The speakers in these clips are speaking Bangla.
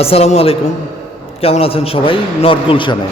আসসালামু আলাইকুম। কেমন আছেন সবাই? নর্থ গুলশানে।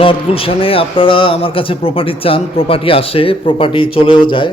নর্থ গুলশানে আপনারা আমার কাছে প্রপার্টি চান প্রপার্টি আসে প্রপার্টি চলেও যায়।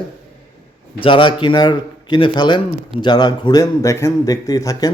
যারা কিনার, কিনে ফেলেন, যারা ঘুরেন, দেখেন, দেখতেই থাকেন,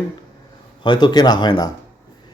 হয়তো কেনা হয় না।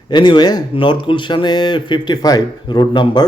এনিওয়ে নর্থ গুলশানে ফিফটি ফাইভ রোড নাম্বার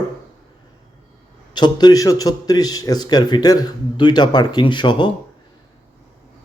ছত্রিশশো ছত্রিশ স্কোয়ার ফিটের দুইটা পার্কিং সহ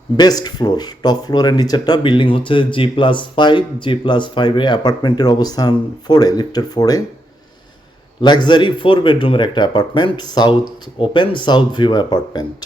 বেস্ট ফ্লোর, টপ ফ্লোরের নিচেরটা বিল্ডিং হচ্ছে G plus five G plus ফাইভে অ্যাপার্টমেন্টের অবস্থান ফোরে লিফটের ফোরে লাক্সারি ফোর বেডরুমের একটা apartment south open south view apartment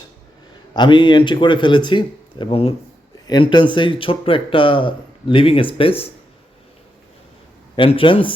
আমি এন্ট্রি করে ফেলেছি এবং এন্ট্রান্সেই ছোট্ট একটা লিভিং স্পেস এন্ট্রান্স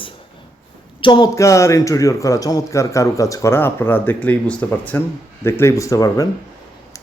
চমৎকার ইন্টেরিয়র করা, চমৎকার কারুকাজ করা। আপনারা দেখলেই বুঝতে পারছেন, দেখলেই বুঝতে পারবেন।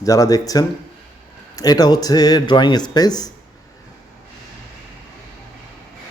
যারা দেখছেন এটা হচ্ছে ড্রয়িং স্পেস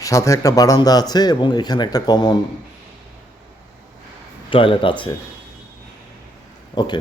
সাথে একটা বারান্দা আছে এবং এখানে একটা কমন টয়লেট আছে। ওকে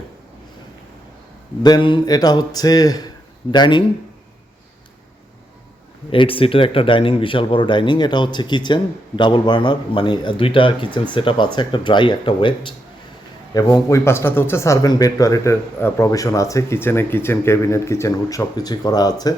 দেন এটা হচ্ছে ডাইনিং এইট সিটের একটা ডাইনিং বিশাল বড় ডাইনিং এটা হচ্ছে কিচেন ডাবল বার্নার মানে দুইটা কিচেন সেট আছে, একটা ড্রাই একটা ওয়েট এবং ওই পাশটাতে হচ্ছে সার্ভেন্ট বেড টয়লেটের প্রভিশন আছে। কিচেনে কিচেন, ক্যাবিনেট, কিচেন, হুড সব কিছুই করা আছে।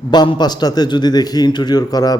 বাম পাশটাতে যদি দেখি ইন্টেরিয়র করা,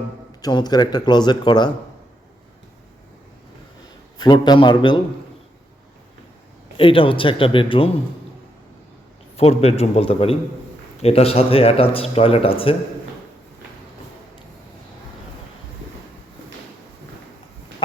চমৎকার একটা ক্লোজেট করা। ফ্লোরটা মার্বেল এইটা হচ্ছে একটা বেডরুম ফোর্থ বেডরুম বলতে পারি। এটার সাথে অ্যাটাচ টয়লেট আছে।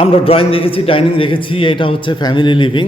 আমরা ড্রয়িং দেখেছি ডাইনিং দেখেছি, এটা হচ্ছে ফ্যামিলি লিভিং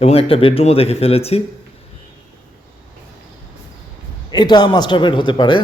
এবং একটা বেডরুমও দেখে ফেলেছি। এটা মাস্টার বেড হতে পারে।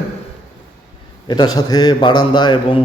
এটার সাথে বারান্দা এবং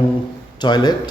টয়লেট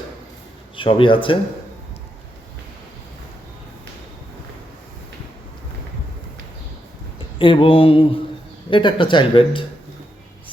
সবই আছে। এবং এটা একটা চাইল্ড বেড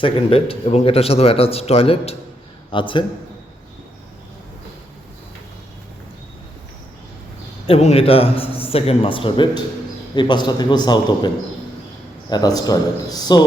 সেকেন্ড বেড এবং এটার সাথেও অ্যাটাচ টয়লেট আছে। এবং এটা সেকেন্ড মাস্টার বেড এই পাঁচটা থেকেও south open attach toilet so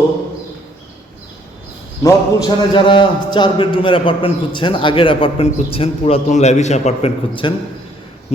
north গুলশানে যারা চার বেডরুমের অ্যাপার্টমেন্ট খুঁজছেন, আগের অ্যাপার্টমেন্ট খুঁজছেন, পুরাতন ল্যাভিশ অ্যাপার্টমেন্ট খুঁজছেন,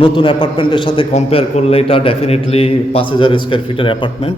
নতুন অ্যাপার্টমেন্টের সাথে কম্পেয়ার করলে এটা ডেফিনেটলি পাঁচ হাজার স্কোয়ার ফিটের অ্যাপার্টমেন্ট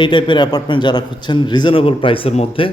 এই টাইপের অ্যাপার্টমেন্ট যারা খুঁজছেন রিজনেবল প্রাইসের মধ্যে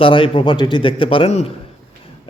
তারা এই প্রপার্টিটি দেখতে পারেন।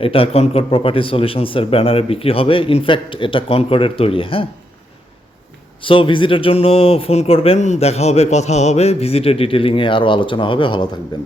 এটা কনকর্ড প্রপার্টি সলিউশনসের ব্যানারে বিক্রি হবে। ইনফ্যাক্ট এটা কনকর্ডের তৈরি হ্যাঁ? সো ভিজিটের জন্য ফোন করবেন, দেখা হবে, কথা হবে ভিজিটের ডিটেলিংয়ে আরও আলোচনা হবে। ভালো থাকবেন।